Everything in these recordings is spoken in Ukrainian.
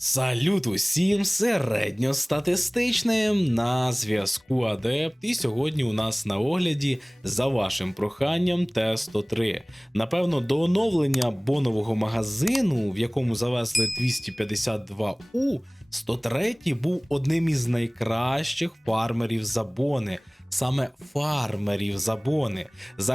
Салют усім середньостатистичним на зв'язку Адепт. І сьогодні у нас на огляді за вашим проханням Т-103. Напевно, до оновлення бонового магазину, в якому завезли 252У, 103 був одним із найкращих фармерів за бони. Саме фармерів за бони. За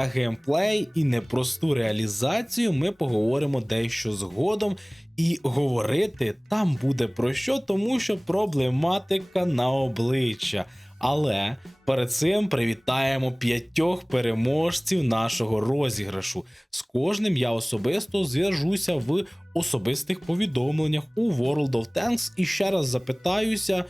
геймплей і непросту реалізацію ми поговоримо дещо згодом. І говорити там буде про що, тому що проблематика на обличчя. Але перед цим привітаємо п'ятьох переможців нашого розіграшу. З кожним я особисто зв'яжуся в особистих повідомленнях у World of Tanks і ще раз запитаюся,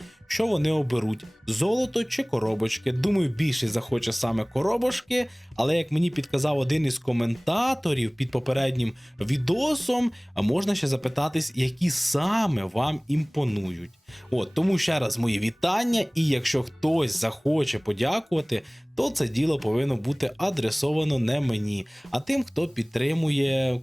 що вони оберуть: золото чи коробочки. Думаю, більшість захоче саме коробочки, але як мені підказав один із коментаторів під попереднім відосом, можна ще запитатись, які саме вам імпонують. От тому ще раз мої вітання, і якщо хтось захоче подякувати, то це діло повинно бути адресовано не мені, а тим, хто підтримує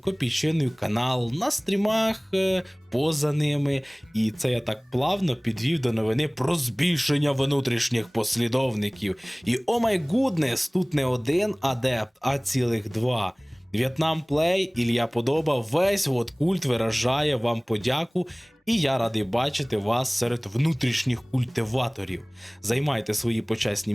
копійчиною канал на стрімах е, поза ними. І це я так плавно підвів до новини про збільшення внутрішніх послідовників. І о май гуднес, тут не один адепт, а цілих два. В'єтнам Плей, Ілля Подоба, весь от культ виражає вам подяку, і я радий бачити вас серед внутрішніх культиваторів. Займайте свої почесні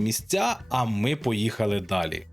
місця, а ми поїхали далі.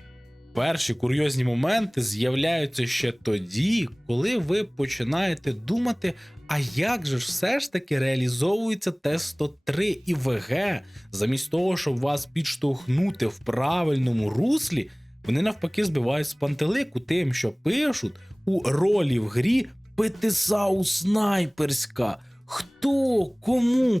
Перші курйозні моменти з'являються ще тоді, коли ви починаєте думати, а як же ж все ж таки реалізовується Т-103 і ВГ, замість того, щоб вас підштовхнути в правильному руслі, вони навпаки збивають з пантелику тим, що пишуть у ролі в грі ПТСАУ снайперська. Хто, кому,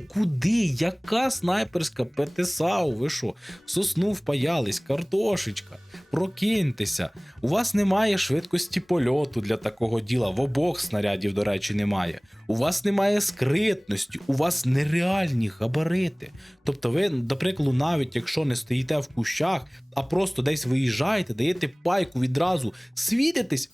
куди, яка снайперська ПТСАУ? Ви що? Сосну впаялись, картошечка. Прокиньтеся. У вас немає швидкості польоту для такого діла. В обох снарядів, до речі, немає. У вас немає скритності, у вас нереальні габарити. Тобто, ви, до прикладу, навіть якщо не стоїте в кущах, а просто десь виїжджаєте, даєте пайку відразу, світитесь,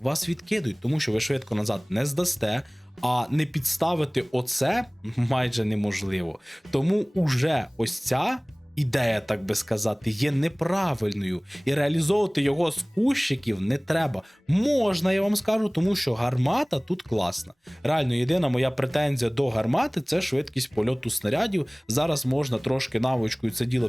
вас відкидують, тому що ви швидко назад не здасте. А не підставити оце майже неможливо. Тому уже ось ця ідея, так би сказати, є неправильною, і реалізовувати його з кущиків не треба. Можна, я вам скажу, тому що гармата тут класна. Реально, єдина моя претензія до гармати це швидкість польоту снарядів. Зараз можна трошки навичкою це діло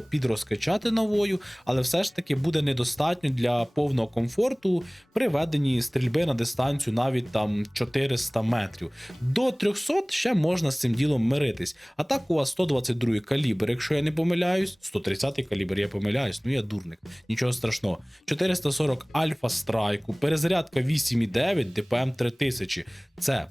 підрозкачати новою, але все ж таки буде недостатньо для повного комфорту при веденні стрільби на дистанцію навіть там 400 метрів. До 300 ще можна з цим ділом миритись. А так у вас 122 калібр, якщо я не помиляюсь. 130 калібр, я помиляюсь, ну я дурник, нічого страшного. 440 альфа страйку, перезарядка 8,9, ДПМ 3000. Це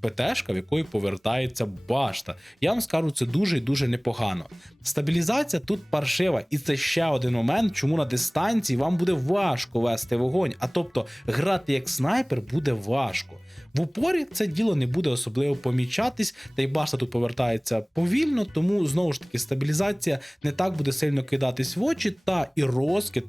ПТшка, в якої повертається башта. Я вам скажу, це дуже і дуже непогано. Стабілізація тут паршива, і це ще один момент, чому на дистанції вам буде важко вести вогонь. А тобто грати як снайпер буде важко. В упорі це діло не буде особливо помічатись, та й башта тут повертається повільно, тому знову ж таки стабілізація не так буде сильно кидатись в очі, та і розкид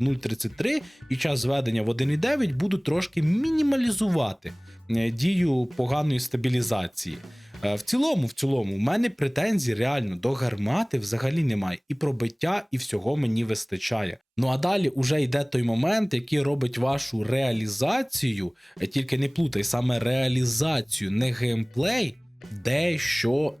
0.33 і час зведення в 1.9 будуть трошки мінімалізувати е, дію поганої стабілізації. Е, В цілому, в цілому, у мене претензій реально до гармати взагалі немає. І пробиття, і всього мені вистачає. Ну а далі уже йде той момент, який робить вашу реалізацію, е, тільки не плутай, саме реалізацію, не геймплей, дещо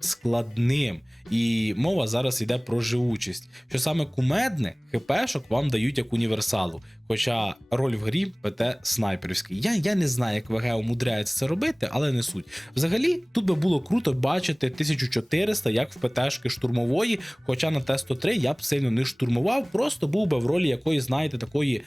складним. І мова зараз йде про живучість. Що саме кумедне, хпшок вам дають як універсалу. Хоча роль в грі ПТ снайперівський. Я, я не знаю, як ВГ умудряється це робити, але не суть. Взагалі, тут би було круто бачити 1400 як в ПТшки штурмової, хоча на Т-103 я б сильно не штурмував, просто був би в ролі якоїсь, знаєте, такої.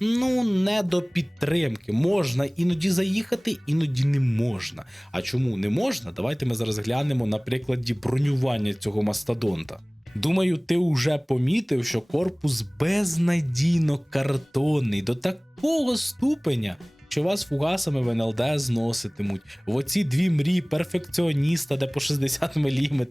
Ну, не до підтримки. Можна іноді заїхати, іноді не можна. А чому не можна? Давайте ми зараз глянемо на прикладі бронювання цього мастодонта. Думаю, ти вже помітив, що корпус безнадійно картонний до такого ступеня, чи вас фугасами в НЛД зноситимуть. В оці дві мрії перфекціоніста, де по 60 мм,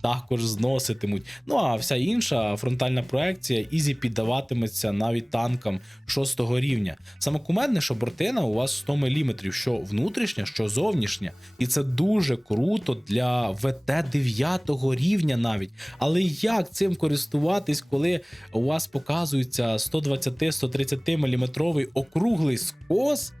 також зноситимуть. Ну а вся інша фронтальна проекція ізі піддаватиметься навіть танкам 6 рівня. Саме кумедне, що бортина у вас 100 мм, що внутрішня, що зовнішня. І це дуже круто для ВТ 9 рівня навіть. Але як цим користуватись, коли у вас показується 120-130 мм округлий скос?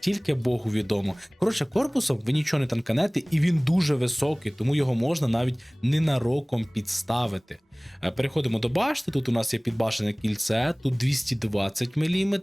Тільки Богу відомо. Коротше, корпусом ви нічого не танканете, і він дуже високий, тому його можна навіть ненароком підставити. Е, Переходимо до башти. Тут у нас є підбашене кільце, тут 220 мм.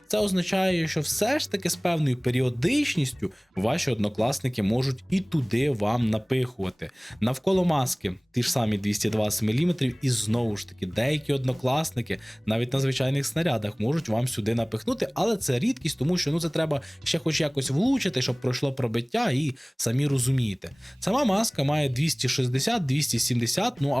Це означає, що все ж таки з певною періодичністю ваші однокласники можуть і туди вам напихувати. Навколо маски ті ж самі 220 мм, і знову ж таки, деякі однокласники навіть на звичайних снарядах можуть вам сюди напихнути, але це рідкість, тому що ну це треба ще хоч якось влучити, щоб пройшло пробиття, і самі розумієте. Сама маска має 260-270, ну а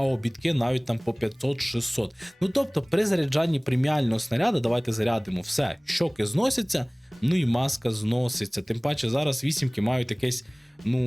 обідки навіть там по 500-600. Ну тобто, при заряджанні преміального снаряду, давайте зарядимо все, щоки зносяться. Ну і маска зноситься. Тим паче зараз вісімки мають якесь ну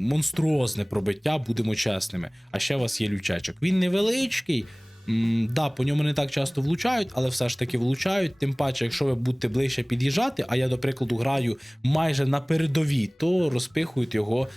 монструозне пробиття, будемо чесними. А ще у вас є лючечок. Він невеличкий. М, Да, по ньому не так часто влучають, але все ж таки влучають. Тим паче, якщо ви будете ближче під'їжджати, а я, до прикладу, граю майже на передовій, то розпихують його,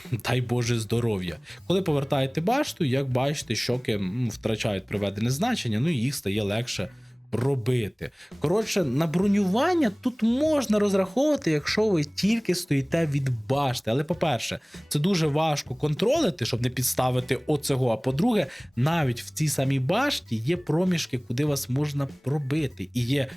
дай Боже, здоров'я. Коли повертаєте башту, як бачите, щоки втрачають приведене значення, ну і їх стає легше робити. Коротше, на бронювання тут можна розраховувати, якщо ви тільки стоїте від башти. Але по-перше, це дуже важко контролити, щоб не підставити оцього. А по-друге, навіть в цій самій башті є проміжки, куди вас можна пробити, і є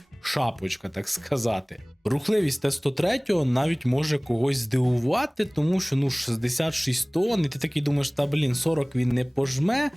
шапочка, так сказати. Рухливість Т-103 навіть може когось здивувати, тому що ну 66 тонн, і ти такий думаєш, та блін, 40 він не пожме.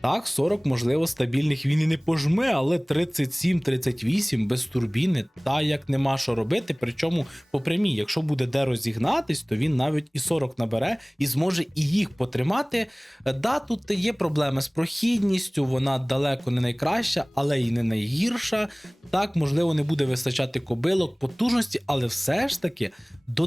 Так, 40, можливо, стабільних він і не пожме, але 37-38 без турбіни, та як нема що робити. Причому по прямій, якщо буде де розігнатись, то він навіть і 40 набере і зможе і їх потримати. Е, Да, тут є проблеми з прохідністю, вона далеко не найкраща, але і не найгірша. Так, можливо, не буде вистачати кобилок, потужності, але все ж таки до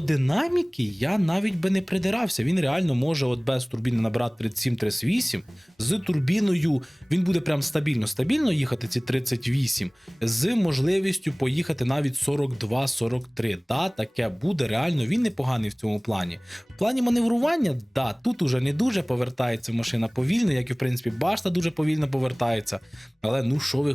динаміки я навіть би не придирався. Він реально може от без турбіни набрати 37-38, з турбіною він буде прям стабільно стабільно їхати ці 38, з можливістю поїхати навіть 42-43. Да, таке буде реально. Він непоганий в цьому плані. В плані маневрування, да, тут уже не дуже повертається машина повільно, як і в принципі башта дуже повільно повертається. Але ну що ви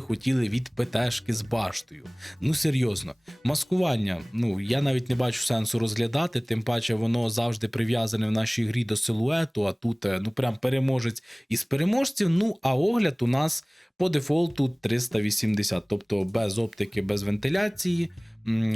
хотіли від ПТшки з баштою? Ну серйозно, маскування. Ну я навіть не бачу сенсу розглядати, тим паче воно завжди прив'язане в нашій грі до силуету. А тут е, ну прям переможець із переможців. Ну а огляд у нас по дефолту 380, тобто без оптики, без вентиляції.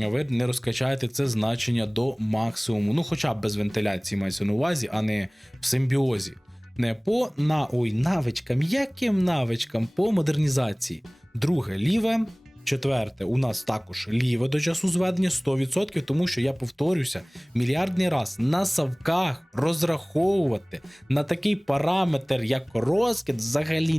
Ви не розкачаєте це значення до максимуму. Ну, хоча б без вентиляції мається на увазі, а не в симбіозі. Не по на ой, навичкам, яким навичкам по модернізації. Друге ліве. Четверте, у нас також ліве до часу зведення 100%, тому що я повторюся мільярдний раз на савках розраховувати на такий параметр, як розкид, взагалі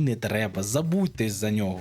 не треба. Забудьтесь за нього.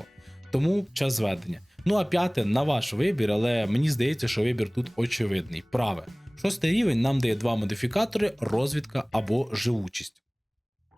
Тому час зведення. Ну а п'яте на ваш вибір, але мені здається, що вибір тут очевидний. Праве. Шостий рівень нам дає два модифікатори: розвідка або живучість.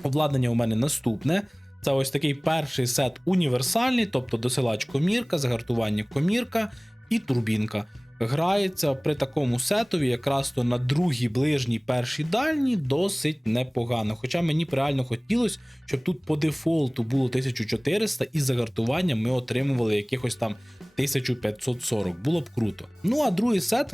Обладнання у мене наступне. Це ось такий перший сет універсальний, тобто досилач комірка, загартування комірка і турбінка. Грається при такому сетові, якраз то на другій, ближній, першій дальній досить непогано. Хоча мені б реально хотілося, щоб тут по дефолту було 1400 і загартування ми отримували якихось там 1540. Було б круто. Ну а другий сет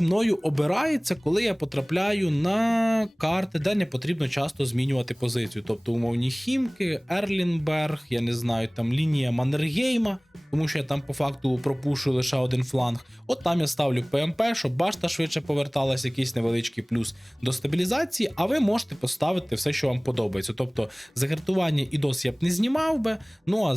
мною обирається, коли я потрапляю на карти, де не потрібно часто змінювати позицію. Тобто умовні хімки, Ерлінберг, я не знаю, там лінія Маннергейма, тому що я там по факту пропушую лише один фланг. От там я ставлю ПМП, щоб башта швидше поверталась, якийсь невеличкий плюс до стабілізації, а ви можете поставити все, що вам подобається. Тобто загартування і дос я б не знімав би. Ну а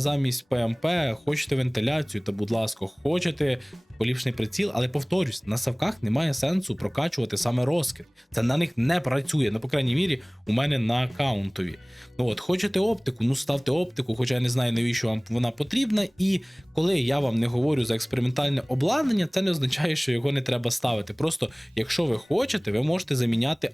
замість ПМП хочете вентиляцію, то будь ласка, хочете поліпшений приціл, але повторюсь, на савках немає сенсу прокачувати саме розкид. Це на них не працює. Ну, по крайній мірі, у мене на аккаунтові. Ну от, хочете оптику, ну ставте оптику, хоча я не знаю, навіщо вам вона потрібна. І коли я вам не говорю за експериментальне обладнання, це не означає, що його не треба ставити. Просто, якщо ви хочете, ви можете заміняти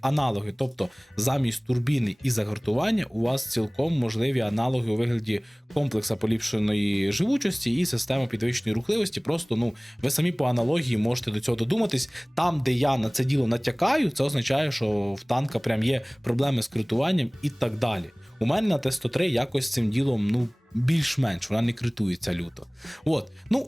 аналоги. Тобто, замість турбіни і загартування у вас цілком можливі аналоги у вигляді комплекса поліпшеної живучості і системи підвищеної рухливості. Просто ну ви самі по аналогії можете до цього додуматись. Там, де я на це діло натякаю, це означає, що в танка прям є проблеми з критуванням і так далі. У мене на Т-103 якось цим ділом, ну. Більш-менш вона не критується люто. От, ну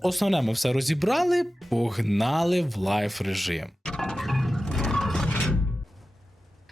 основне, ми все розібрали, погнали в лайф режим.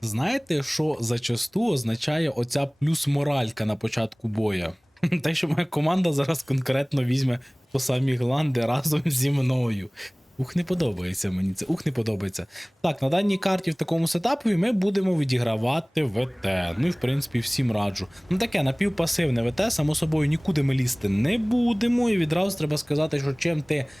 Знаєте, що зачасту означає оця плюс моралька на початку боя? Те, що моя команда зараз конкретно візьме по самі гланди разом зі мною. Ух, не подобається мені це. Ух, не подобається. Так, на даній карті в такому сетапові ми будемо відігравати ВТ. Ну і в принципі всім раджу. Ну таке напівпасивне ВТ, само собою нікуди ми лізти не будемо. І відразу треба сказати, що чим ти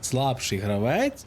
слабший гравець,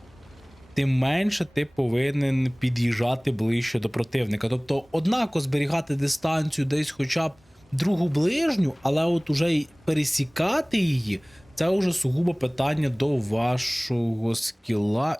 тим менше ти повинен під'їжджати ближче до противника. Тобто, однако зберігати дистанцію десь хоча б другу ближню, але от уже й пересікати її, це вже сугубо питання до вашого скіла.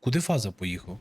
Куди фаза поїхав?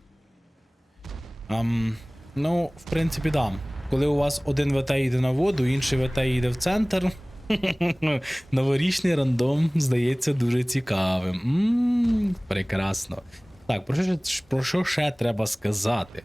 Ам, ну, в принципі, да. Коли у вас один ВТ йде на воду, інший ВТ йде в центр. Новорічний рандом здається дуже цікавим. Ммм, прекрасно. Так, про що, про що ще треба сказати?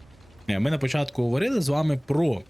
Е, Ми на початку говорили з вами про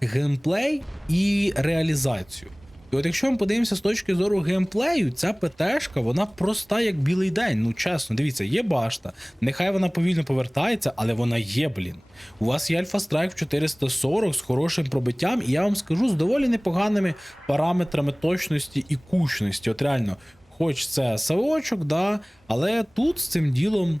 геймплей і реалізацію. І от якщо ми подивимося з точки зору геймплею, ця ПТшка, вона проста як білий день. Ну чесно, дивіться, є башта. Нехай вона повільно повертається, але вона є, блін. У вас є Альфа Страйк 440 з хорошим пробиттям, і я вам скажу з доволі непоганими параметрами точності і кучності. От реально, хоч це савочок, да, але тут з цим ділом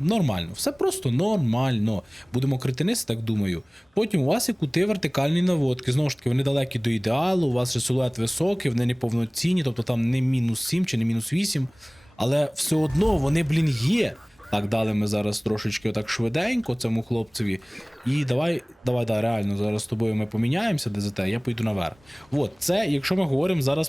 нормально. Все просто нормально. Будемо критинисти, так думаю. Потім у вас є кути вертикальні наводки. Знову ж таки, вони далекі до ідеалу, у вас же силует високий, вони неповноцінні, тобто там не мінус 7 чи не мінус 8. Але все одно вони, блін, є. Так, дали ми зараз трошечки отак швиденько цьому хлопцеві. І давай, давай, да, реально, зараз з тобою ми поміняємося, ДЗТ, я пойду наверх. От, це якщо ми говоримо зараз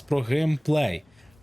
про геймплей.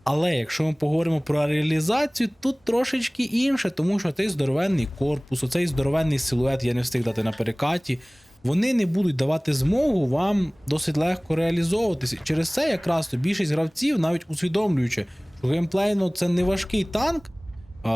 Але якщо ми поговоримо про реалізацію, тут трошечки інше, тому що цей здоровенний корпус, оцей здоровенний силует я не встиг дати на перекаті. Вони не будуть давати змогу вам досить легко реалізовуватися. Через це якраз то більшість гравців, навіть усвідомлюючи, що геймплейно це не важкий танк, а,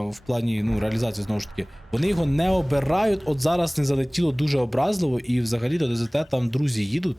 в плані ну, реалізації знову ж таки, вони його не обирають. От зараз не залетіло дуже образливо, і взагалі до ДЗТ там друзі їдуть.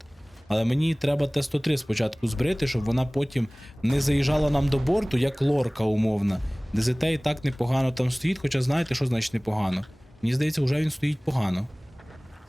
Але мені треба Т-103 спочатку збрити, щоб вона потім не заїжджала нам до борту, як лорка умовна. ДЗТ і так непогано там стоїть, хоча знаєте, що значить непогано. Мені здається, вже він стоїть погано.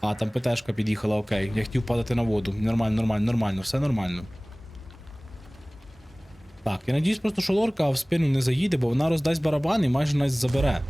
А, там ПТшка під'їхала, окей. Я хотів падати на воду. Нормально, нормально, нормально, все нормально. Так, я надіюсь просто, що лорка в спину не заїде, бо вона роздасть барабан і майже нас забере.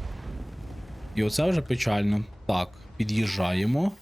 І оце вже печально. Так, під'їжджаємо.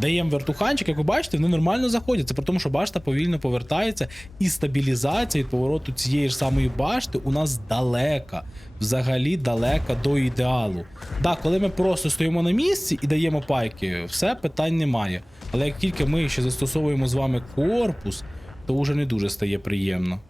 Даємо вертуханчик, як ви бачите, вони нормально заходять. Це при тому, що башта повільно повертається, і стабілізація від повороту цієї ж самої башти у нас далека, взагалі далека до ідеалу. Так, коли ми просто стоїмо на місці і даємо пайки, все питань немає. Але як тільки ми ще застосовуємо з вами корпус, то вже не дуже стає приємно.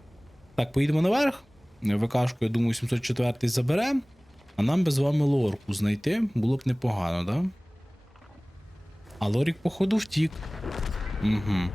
Так, поїдемо наверх. ВКшку, я думаю, 704 заберемо. А нам би з вами лорку знайти було б непогано, да? А Лорік, походу, втік. Угу.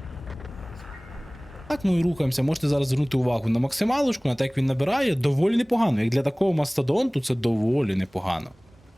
Так, ну і рухаємося. Можете зараз звернути увагу на максималочку, на те, як він набирає, доволі непогано. Як для такого мастодонту, це доволі непогано.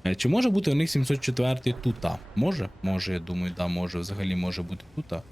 Е, Чи може бути у них 704 тута? Може? Може, я думаю, да, може. Взагалі може бути тута.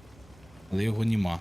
Але його нема.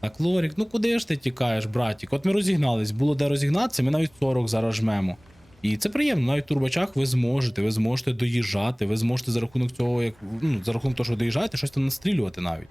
Так, Лорік, ну куди ж ти тікаєш, братік? От ми розігнались, було де розігнатися, ми навіть 40 зараз жмемо. І це приємно, навіть в турбачах ви зможете, ви зможете доїжджати, ви зможете за рахунок цього, як ну, за рахунок того, що доїжджаєте, щось там настрілювати навіть.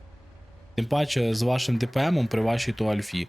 Тим паче з вашим ДПМом при вашій то альфі.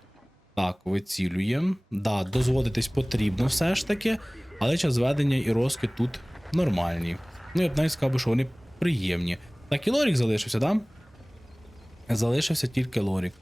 Так, вицілюємо. Да, дозводитись потрібно все ж таки, але час ведення і розкид тут нормальні. Ну, б навіть сказав, би, що вони приємні. Так, і Лорік залишився, да? Залишився тільки Лорік.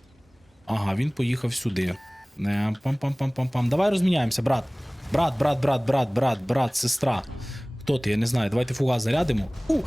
Ага, він поїхав сюди. Е, Пам-пам-пам-пам-пам. Давай розміняємося, брат. Брат, брат, брат, брат, брат, брат, сестра. Хто ти? Я не знаю. Давайте фугас зарядимо. У!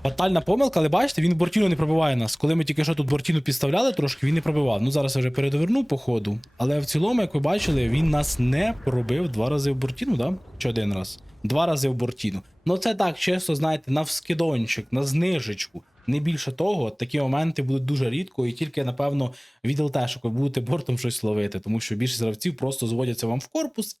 Фатальна помилка, але бачите, він бортіну не пробиває нас. Коли ми тільки що тут бортіну підставляли трошки, він не пробивав. Ну зараз я вже передоверну по ходу. Але в цілому, як ви бачили, він нас не пробив два рази в бортіну, да? Чи один раз? Два рази в бортіну. Ну це так, чесно, знаєте, на вскидончик, на знижечку. Не більше того, такі моменти будуть дуже рідко, і тільки, напевно, від ЛТшок ви будете бортом щось ловити, тому що більшість гравців просто зводяться вам в корпус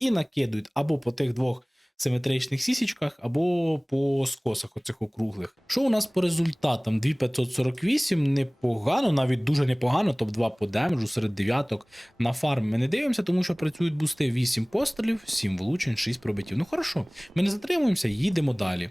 і накидують або по тих двох симетричних сісічках, або по скосах оцих округлих. Що у нас по результатам? 2548 непогано, навіть дуже непогано, топ-2 по демеджу серед дев'яток. На фарм ми не дивимося, тому що працюють бусти 8 пострілів, 7 влучень, 6 пробиттів. Ну хорошо, ми не затримуємося, їдемо далі.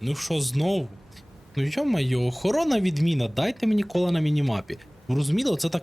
Ну що знову? Ну йо-моє, охорона відміна, дайте мені кола на мінімапі. Розуміло, розуміли, це так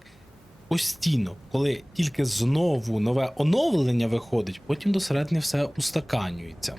постійно, коли тільки знову нове оновлення виходить, потім до середини все устаканюється.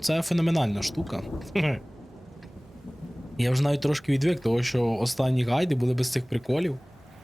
Це феноменальна штука. Я вже навіть трошки відвик, того що останні гайди були без цих приколів.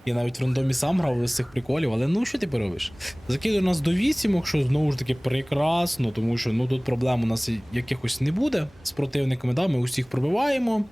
Я навіть в рандомі сам грав з цих приколів, але ну що ти поробиш? Закидує нас до вісімок, що знову ж таки прекрасно, тому що ну тут проблем у нас якихось не буде з противниками. Да? Ми усіх пробиваємо,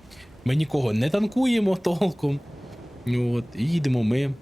ми нікого не танкуємо толком. От, і їдемо ми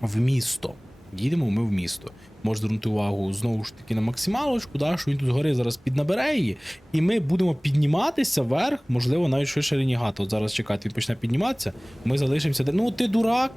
в місто. Їдемо ми в місто. Може звернути увагу знову ж таки на максималочку, да, що він тут згори зараз піднабере її, і ми будемо підніматися вверх, можливо, навіть швидше ренігата. От зараз чекати, він почне підніматися. Ми залишимося. де- Ну, ти дурак.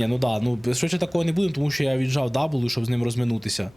Ні, ну да, ну швидше такого не буде, тому що я віджав дабл, щоб з ним розминутися.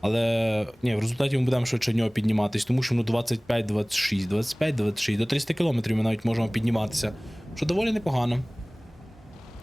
Але ні, в результаті ми будемо швидше нього підніматись, тому що ну 25-26, 25-26, до 300 кілометрів ми навіть можемо підніматися. Що доволі непогано.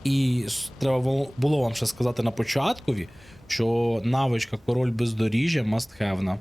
І треба було- вам ще сказати на початкові, що навичка король бездоріжжя must-have.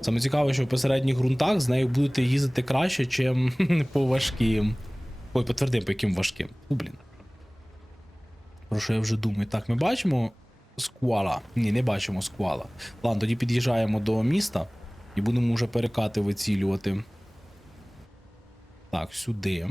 Саме цікаве, що в посередніх ґрунтах з нею будете їздити краще, чим по важким. Ой, по твердим, по яким важким. У, блін. Про що я вже думаю? Так, ми бачимо сквала. Ні, не бачимо сквала. Ладно, тоді під'їжджаємо до міста і будемо вже перекати вицілювати. Так, сюди.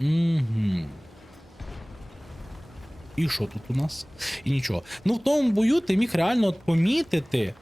Угу. І що тут у нас? І нічого. Ну, в тому бою ти міг реально от помітити.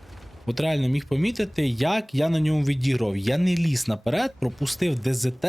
От реально міг помітити, як я на ньому відіграв. Я не ліз наперед, пропустив ДЗТ,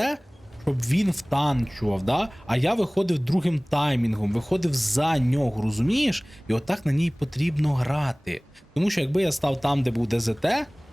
щоб він втанчував, да? а я виходив другим таймінгом, виходив за нього, розумієш? І отак на ній потрібно грати. Тому що якби я став там, де був ДЗТ,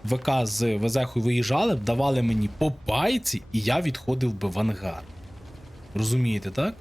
ВК з Везехою виїжджали б, давали мені по пайці, і я відходив би в ангар. Розумієте, так?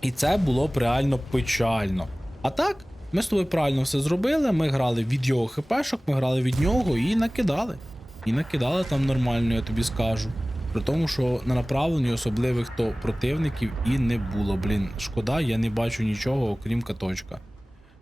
І це було б реально печально. А так, ми з тобою правильно все зробили. Ми грали від його хпшок, ми грали від нього і накидали. І накидали там нормально, я тобі скажу. При тому, що на направленні особливих то противників і не було. Блін, шкода, я не бачу нічого, окрім каточка.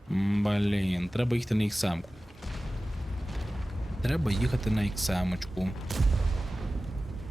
Блін, треба їхати на XM. Треба їхати на XM-очку.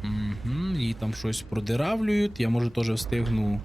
Угу, їй там щось продиравлюють, я може теж встигну.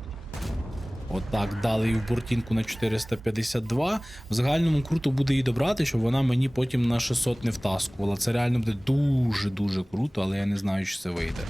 Отак, дали їй в бортінку на 452. В загальному круто буде її добрати, щоб вона мені потім на 600 не втаскувала. Це реально буде дуже-дуже круто, але я не знаю, чи це вийде.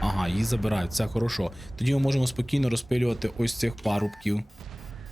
Ага, її забирають, це хорошо. Тоді ми можемо спокійно розпилювати ось цих парубків.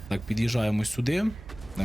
Так, під'їжджаємо сюди.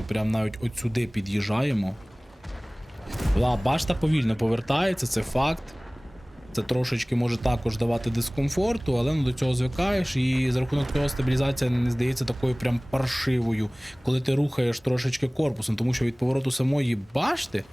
Прям навіть от сюди під'їжджаємо. Башта повільно повертається, це факт. Це трошечки може також давати дискомфорту, але ну, до цього звикаєш, і за рахунок цього стабілізація не здається такою прям паршивою, коли ти рухаєш трошечки корпусом, тому що від повороту самої башти,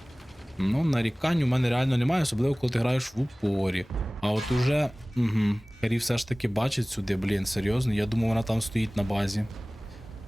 ну, нарікань у мене реально немає, особливо коли ти граєш в упорі. А от уже. Угу, Харі все ж таки бачить сюди, блін, серйозно. Я думав, вона там стоїть на базі.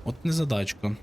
От незадачка.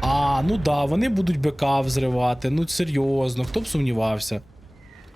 А, ну да, вони будуть БК взривати. Ну серйозно, хто б сумнівався.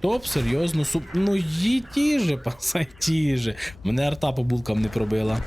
Хто б серйозно суп. Ну ї ті же, пасай ті же. Мене арта по булкам не пробила.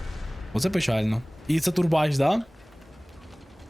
Оце печально. І це турбач, да?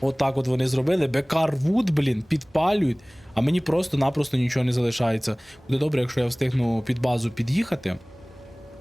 Отак от вони зробили. БК рвуть, блін, підпалюють, а мені просто-напросто нічого не залишається. Буде добре, якщо я встигну під базу під'їхати.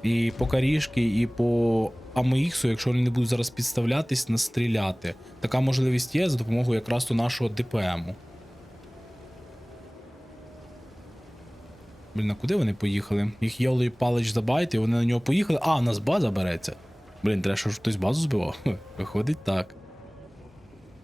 І по карішки, і по АМХ, якщо вони не будуть зараз підставлятись, настріляти. Така можливість є за допомогою якраз то нашого ДПМу. Блін, а куди вони поїхали? Їх Єлой палич забайте, вони на нього поїхали. А, у нас база береться. Блін, треба, щоб хтось базу збивав. Виходить так.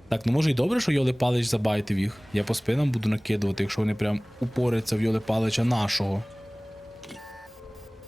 Так, ну може й добре, що Йоли Палич забайтив їх. Я по спинам буду накидувати, якщо вони прям упоряться в Йоли Палича нашого.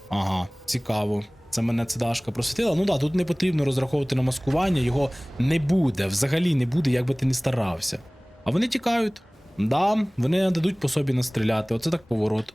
Ага, цікаво. Це мене цидашка просвітила. Ну да, тут не потрібно розраховувати на маскування, його не буде, взагалі не буде, як би ти не старався. А вони тікають. Да, вони дадуть по собі настріляти. Оце так поворот.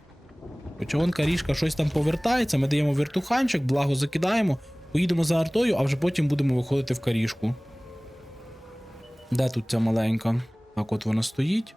Хоча вон карішка щось там повертається, ми даємо вертуханчик, благо закидаємо, поїдемо за артою, а вже потім будемо виходити в карішку. Де тут ця маленька? Так от вона стоїть.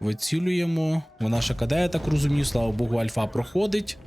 Вицілюємо. Вона ще каде, я так розумію, слава Богу, альфа проходить.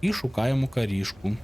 І шукаємо карішку.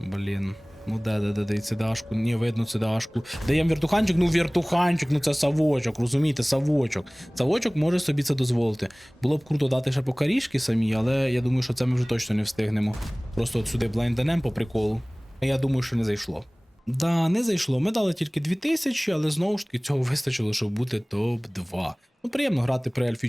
Блін. Ну да, да, да, і цедашку. Ні, видно цидашку. Даємо віртуханчик, ну віртуханчик, ну це савочок, розумієте, савочок. Савочок може собі це дозволити. Було б круто дати ще по карішки самі, але я думаю, що це ми вже точно не встигнемо. Просто от сюди блайнданем по приколу. Я думаю, що не зайшло. Да, не зайшло. Ми дали тільки 2000, але знову ж таки цього вистачило, щоб бути топ-2. Ну, приємно грати при Альфі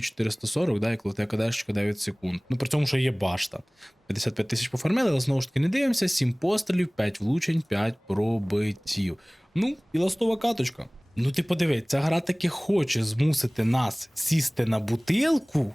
440, да, і коли тебе кадешечка 9 секунд. Ну при цьому, що є башта. 55 тисяч пофармили, але знову ж таки не дивимося. 7 пострілів, 5 влучень, 5 пробиттів. Ну, і ластова каточка. Ну ти подивись, ця гра таки хоче змусити нас сісти на бутилку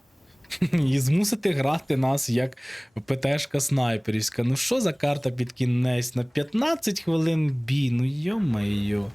і змусити грати нас як ПТшка снайперівська. Ну що за карта під кінець? На 15 хвилин бій, ну йо-майо.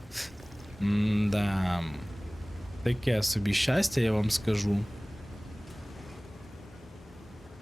Да. Таке собі щастя, я вам скажу.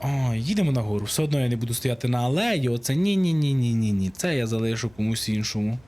О, їдемо нагору. Все одно я не буду стояти на алеї. Оце ні-ні-ні-ні-ні-ні. Це я залишу комусь іншому.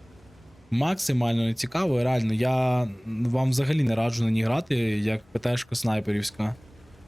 Максимально не цікаво, реально, я вам взагалі не раджу на ній грати, як ПТшка снайперівська.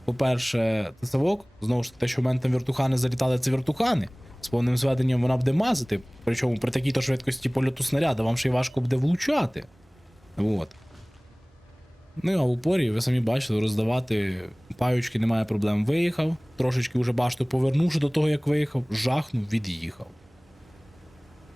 По-перше, тесовок, знову ж те, що в мене там вертухани залітали, це вертухани. З повним зведенням вона буде мазати. Причому при такій то швидкості польоту снаряда вам ще й важко буде влучати. От. Ну, а в упорі, ви самі бачили, роздавати паючки немає проблем. Виїхав, трошечки вже башту повернувши до того, як виїхав, жахнув, від'їхав.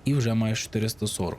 І вже маєш 440.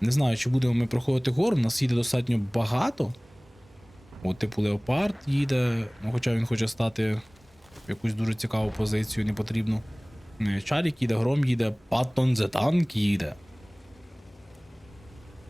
Не знаю, чи будемо ми проходити гору, нас їде достатньо багато. От, типу, Леопард їде, ну, хоча він хоче стати в якусь дуже цікаву позицію, не потрібно. Е, Чарік їде, Гром їде, Паттон the Tank їде.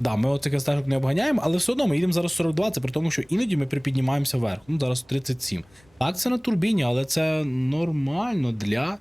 Да, ми оцих стежок не обганяємо, але все одно ми їдемо зараз 42, це при тому, що іноді ми припіднімаємося вверх. Ну, зараз 37. Так, це на турбіні, але це нормально для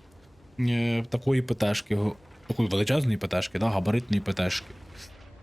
е, такої ПТшки. Такої величезної ПТшки, да, габаритної ПТшки.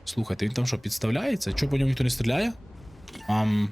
Слухайте, він там що, підставляється? Чого по ньому ніхто не стріляє? Ам,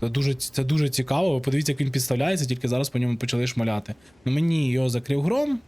це, дуже, це дуже цікаво. Ви подивіться, як він підставляється, тільки зараз по ньому почали шмаляти. Ну мені його закрив гром.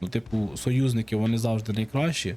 Ну, типу, союзники, вони завжди найкращі.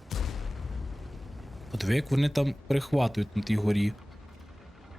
Подиви, як вони там перехватують на тій горі.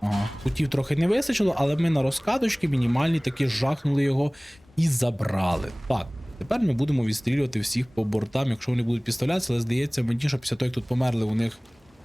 Ага. Путів трохи не вистачило, але ми на розкаточки мінімальні таки жахнули його і забрали. Так, тепер ми будемо відстрілювати всіх по бортам, якщо вони будуть підставлятися, але здається мені, що після того, як тут померли у них.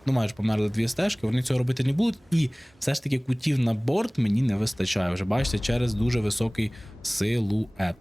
Ну, майже померли дві стежки, вони цього робити не будуть. І все ж таки кутів на борт мені не вистачає. Вже бачите, через дуже високий силует.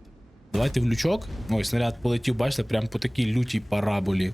Давайте в лючок. Ой, снаряд полетів, бачите, прямо по такій лютій параболі.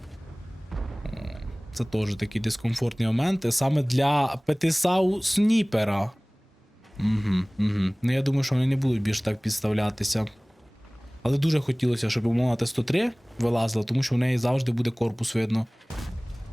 Це теж такі дискомфортні моменти. Саме для Петисау сніпера. Угу, угу. Ну я думаю, що вони не будуть більше так підставлятися. Але дуже хотілося, щоб умовна Т-103 вилазила, тому що в неї завжди буде корпус видно.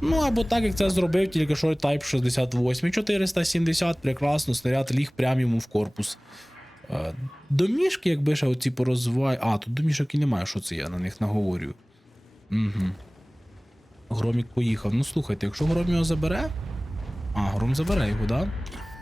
Ну або так, як це зробив, тільки що Type 68 470, прекрасно, снаряд ліг прямо йому в корпус. Е, Домішки, якби ще оці порозвивай. А, тут домішок і немає, що це я на них наговорю. Угу. Громік поїхав. Ну слухайте, якщо Гром його забере. А, Гром забере його, да?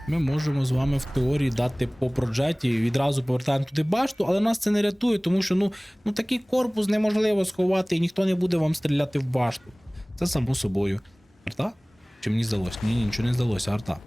Ми можемо з вами в теорії дати по проджеті, відразу повертаємо туди башту, але нас це не рятує, тому що ну, ну такий корпус неможливо сховати і ніхто не буде вам стріляти в башту. Це само собою. Арта? Чи мені здалося? Ні, ні, нічого не здалося, арта.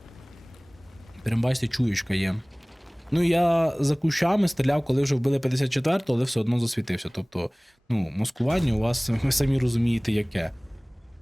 Прям бачите, чуєчка є. Ну, я за кущами стріляв, коли вже вбили 54-го, але все одно засвітився. Тобто, ну, маскування у вас, ви самі розумієте, яке.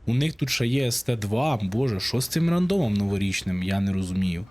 У них тут ще є СТ2, боже, що з цим рандомом новорічним, я не розумію.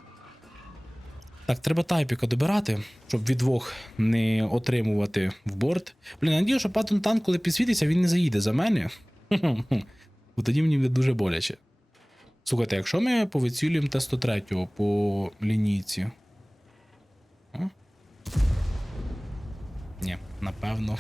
Так, треба тайпіка добирати, щоб від двох не отримувати в борт. Блін, надію, що Паттон танк, коли підсвітиться, він не заїде за мене. Бо тоді мені дуже боляче. Слухайте, якщо ми повицілюємо Т-103 по лінійці. А? Ні, напевно,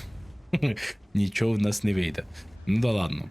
нічого в нас не вийде. Ну да ладно.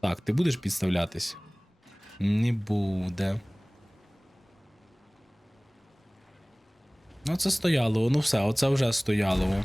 Так, ти будеш підставлятись? Не буде. Ну, це стояло, ну все, оце вже стояло.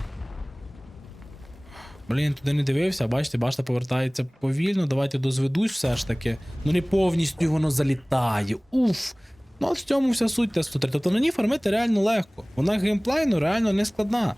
Блін, туди не дивився, бачите, башта повертається повільно. Давайте дозведусь все ж таки. Ну не повністю воно залітає. Уф. Ну от в цьому вся суть Т-103. Тобто на ній фармити реально легко. Вона геймплейно реально не складна.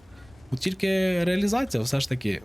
От тільки реалізація все ж таки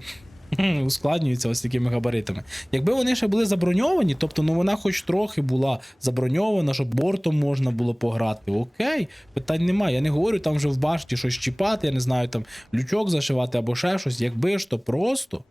ускладнюється ось такими габаритами. Якби вони ще були заброньовані, тобто ну вона хоч трохи була заброньована, щоб бортом можна було пограти. Окей, питань немає. Я не говорю там вже в башті щось чіпати, я не знаю, там лючок зашивати або ще щось. Якби ж то просто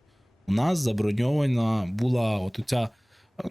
у нас заброньована була от оця,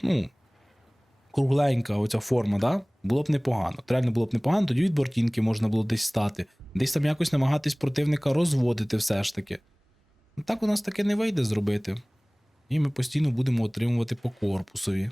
ну, кругленька оця форма, да? було б непогано. От Реально було б непогано, тоді від бортінки можна було десь стати, десь там якось намагатись противника розводити все ж таки. Так у нас таке не вийде зробити. І ми постійно будемо отримувати по корпусові.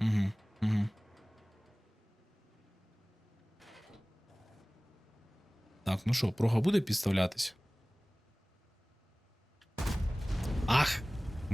Угу, угу. Так, ну що, прога буде підставлятись? Ах!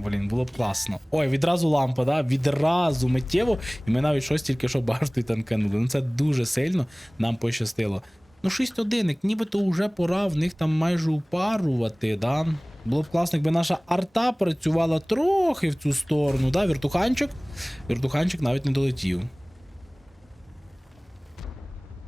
Блін, було б класно. Ой, відразу лампа, да? Відразу миттєво. І ми навіть щось тільки що баштою танканули. Ну це дуже сильно нам пощастило. Ну, 6 одиник, нібито вже пора в них там майже упарувати, да? Було б класно, якби наша арта працювала трохи в цю сторону, да? Віртуханчик. Віртуханчик навіть не долетів.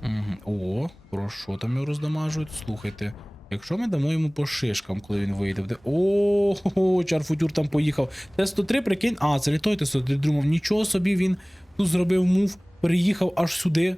Угу. О, про що там його роздамажують? Слухайте. Якщо ми дамо йому по шишкам, коли він вийде, буде. О, чарфутюр там поїхав. Т-103, прикинь. А, це не той Т-103, думав, нічого собі він тут зробив мув, переїхав аж сюди.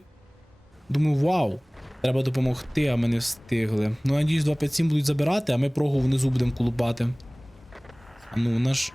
Думаю, вау. Треба допомогти, а ми не встигли. Ну, надіюсь, 257 будуть забирати, а ми прогу внизу будемо колупати. А ну, ж,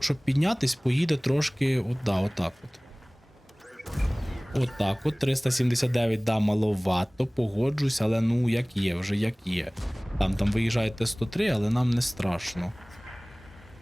щоб піднятись, поїде трошки. От, да, отак от. Отак, от 379, да, маловато, погоджусь, але ну як є, вже як є. Там там виїжджає Т-103, але нам не страшно.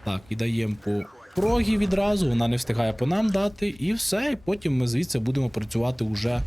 Так, і даємо по прогі відразу, вона не встигає по нам дати, і все. І потім ми звідси будемо працювати уже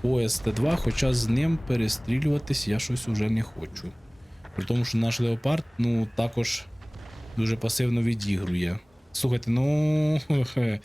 по СТ2, хоча з ним перестрілюватись я щось уже не хочу. При тому, що наш леопард, ну, також дуже пасивно відігрує. Слухайте, ну.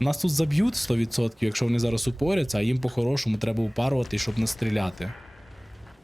Нас тут заб'ють 100%, якщо вони зараз упоряться, а їм по-хорошому треба упарувати, щоб не стріляти.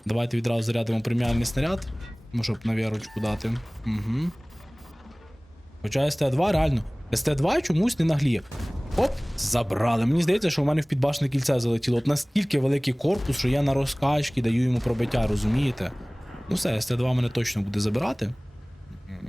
Давайте відразу зарядимо преміальний снаряд, ну, щоб на вірочку дати. Угу. Хоча СТ2 реально. СТ2 чомусь не нагліє. Оп, забрали. Мені здається, що в мене в підбашне кільце залетіло. От настільки великий корпус, що я на розкачки даю йому пробиття, розумієте? Ну все, СТ2 мене точно буде забирати.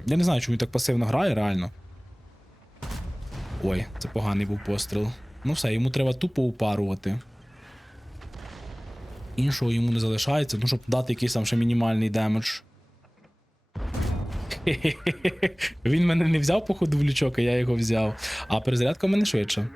Я не знаю, чому він так пасивно грає, реально. Ой, це поганий був постріл. Ну все, йому треба тупо упарувати. Іншого йому не залишається, ну щоб дати якийсь там ще мінімальний демедж. Він мене не взяв, походу, в лючок, а я його взяв. А перезарядка у мене швидша.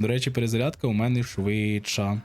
До речі, перезарядка у мене швидша.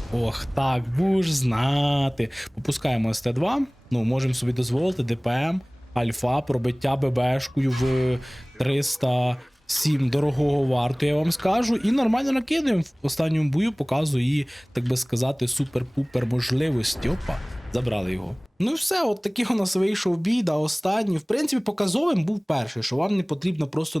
Ох, так, будеш знати. Попускаємо СТ2. Ну, можемо собі дозволити ДПМ, Альфа, пробиття ББшкою в 307 дорогого варту, я вам скажу. І нормально накидуємо. В останньому бою показую її, так би сказати, супер-пупер можливості. Опа, забрали його. Ну і все, от такий у нас вийшов бій, да, останній. В принципі, показовим був перший, що вам не потрібно просто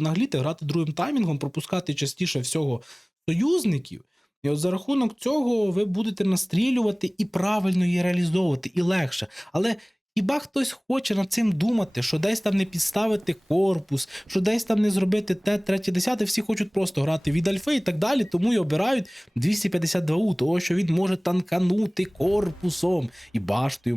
нагліти, грати другим таймінгом, пропускати частіше всього союзників. І от за рахунок цього ви будете настрілювати і правильно її реалізовувати, і легше. Але хіба хтось хоче над цим думати, що десь там не підставити корпус, що десь там не зробити те, третє, десяте, всі хочуть просто грати від альфи і так далі, тому й обирають 252У, того що він може танканути корпусом і баштою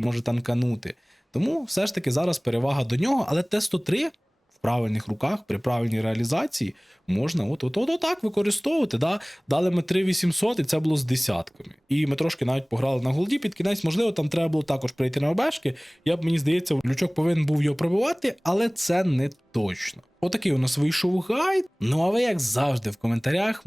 може танканути. Тому все ж таки зараз перевага до нього, але Т-103 в правильних руках, при правильній реалізації можна от от от так використовувати. Да? Дали ми 3800, і це було з десятками. І ми трошки навіть пограли на голді під кінець. Можливо, там треба було також прийти на обешки. Я б мені здається, лючок повинен був його пробивати, але це не точно. Отакий у нас вийшов гайд. Ну а ви, як завжди, в коментарях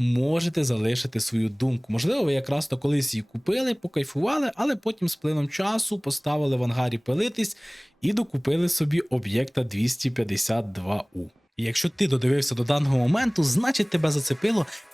можете залишити свою думку. Можливо, ви якраз то колись її купили, покайфували, але потім з плином часу поставили в ангарі пилитись і докупили собі об'єкта 252У. І якщо ти додивився до даного моменту, значить тебе зацепило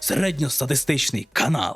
середньостатистичний канал.